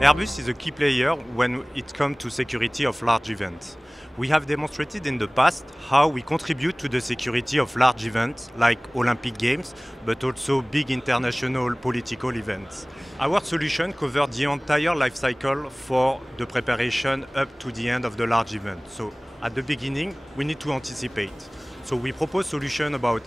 Airbus is a key player when it comes to security of large events. We have demonstrated in the past how we contribute to the security of large events like Olympic Games, but also big international political events. Our solution covers the entire life cycle for the preparation up to the end of the large event. So at the beginning, we need to anticipate. So we propose solution about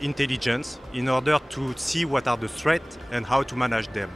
intelligence in order to see what are the threats and how to manage them.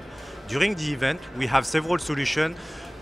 During the event, we have several solutions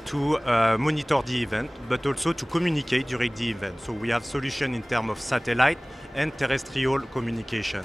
to uh, monitor the event, but also to communicate during the event. So we have solution in terms of satellite and terrestrial communication.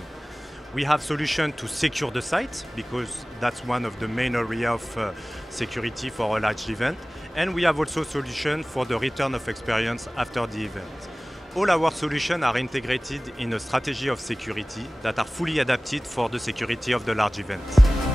We have solution to secure the site because that's one of the main area of uh, security for a large event. And we have also solution for the return of experience after the event. All our solutions are integrated in a strategy of security that are fully adapted for the security of the large event.